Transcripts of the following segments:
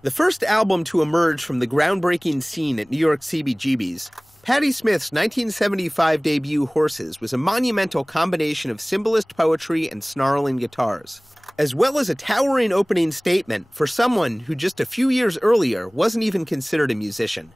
The first album to emerge from the groundbreaking scene at New York CBGB's, Patti Smith's 1975 debut Horses was a monumental combination of symbolist poetry and snarling guitars, as well as a towering opening statement for someone who just a few years earlier wasn't even considered a musician.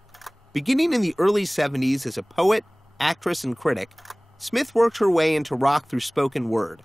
Beginning in the early 70s as a poet, actress, and critic, Smith worked her way into rock through spoken word,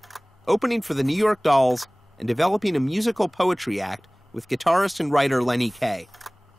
opening for the New York Dolls and developing a musical poetry act with guitarist and writer Lenny Kaye.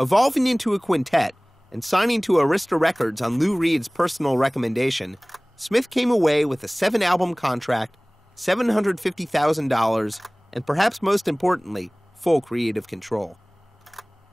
Evolving into a quintet and signing to Arista Records on Lou Reed's personal recommendation, Smith came away with a seven album contract, $750,000, and perhaps most importantly, full creative control.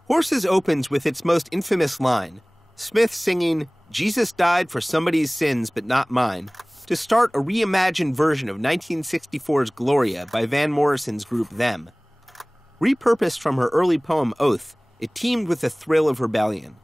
Horses opens with its most infamous line Smith singing, Jesus died for somebody's sins but not mine, to start a reimagined version of 1964's Gloria by Van Morrison's group Them. Repurposed from her early poem Oath, it teemed with the thrill of rebellion.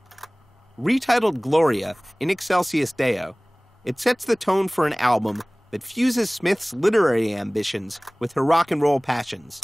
Retitled Gloria, in excelsis Deo, it sets the tone for an album that fuses Smith's literary ambitions with her rock and roll passions.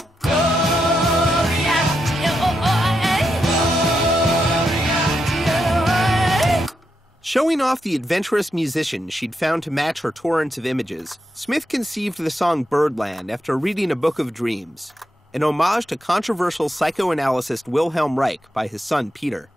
Showing off the adventurous musician she'd found to match her torrents of images, Smith conceived the song Birdland after reading a book of dreams, an homage to controversial psychoanalyst Wilhelm Reich by his son Peter.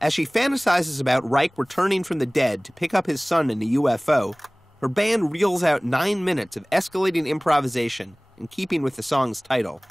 As she fantasizes about Reich returning from the dead to pick up his son in a UFO, her band reels out nine minutes of escalating improvisation in keeping with the song's title,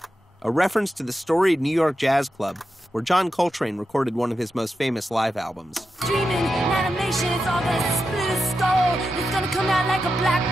a reference to the storied New York Jazz Club, where John Coltrane recorded one of his most famous live albums. Dreaming animation, it's all gonna split a skull. It's gonna come out like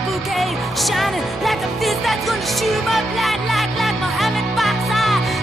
bouquet, shining like a fist that's gonna shoot up like, like, Mohammed Boxer.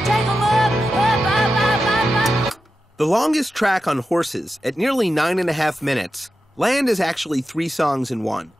Up, up, up. The longest track on Horses, at nearly nine and a half minutes, Land is actually three songs in one.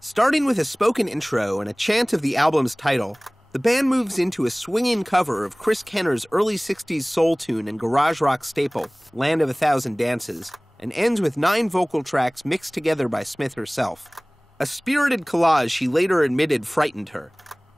Starting with a spoken intro and a chant of the album's title, the band moves into a swinging cover of Chris Kenner's early 60s soul tune and garage rock staple, Land of a Thousand Dances, and ends with nine vocal tracks mixed together by Smith herself. A spirited collage she later admitted frightened her.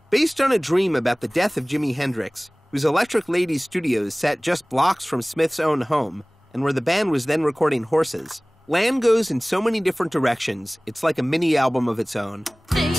Based on a dream about the death of Jimi Hendrix, whose Electric Lady Studios sat just blocks from Smith's own home, and where the band was then recording Horses, Land goes in so many different directions, it's like a mini album of its own. Do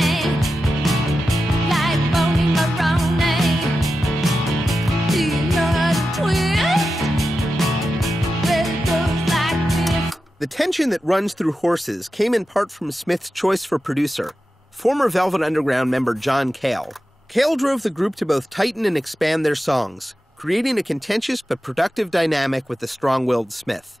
The tension that runs through Horses came in part from Smith's choice for producer, former Velvet Underground member John Cale. Cale drove the group to both tighten and expand their songs, creating a contentious but productive dynamic with the strong willed Smith.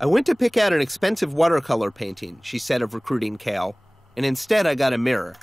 I went to pick out an expensive watercolor painting, she said of recruiting Cale, and instead I got a mirror.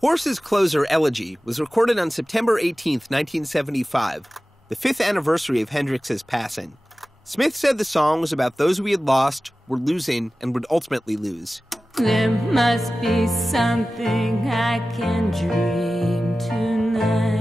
Horse's closer, Elegie, was recorded on September 18, 1975, the fifth anniversary of Hendrix's passing. Smith said the song was about those we had lost, were losing, and would ultimately lose. There must be something I can dream tonight.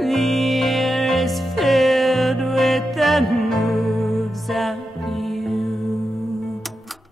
The air is filled with the moves of you.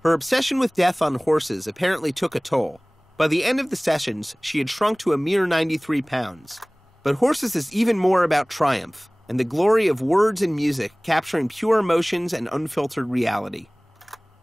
Her obsession with death on horses apparently took a toll. By the end of the sessions, she had shrunk to a mere 93 pounds. But Horses is even more about triumph and the glory of words and music capturing pure emotions and unfiltered reality.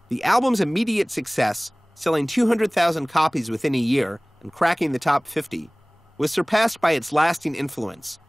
The album's immediate success, selling 200,000 copies within a year and cracking the top 50, was surpassed by its lasting influence.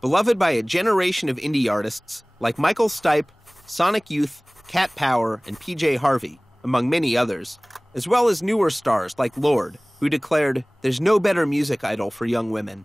Beloved by a generation of indie artists like Michael Stipe, Sonic Youth, Cat Power, and PJ Harvey, among many others, as well as newer stars like Lorde, who declared, There's no better music idol for young women.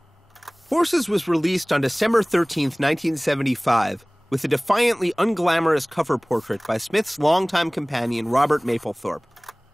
Horses was released on December 13, 1975, with a defiantly unglamorous cover portrait by Smith's longtime companion Robert Mapplethorpe,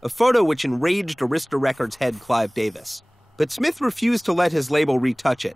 a photo which enraged Arista Records head Clive Davis. But Smith refused to let his label retouch it,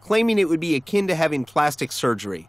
claiming it would be akin to having plastic surgery.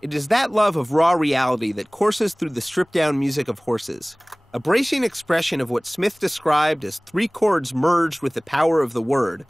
It is that love of raw reality that courses through the stripped down music of horses, a bracing expression of what Smith described as three chords merged with the power of the word.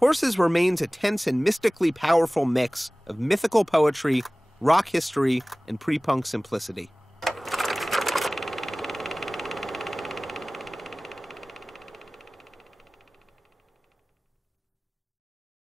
Horses remains a tense and mystically powerful mix of mythical poetry, rock history, and pre punk simplicity.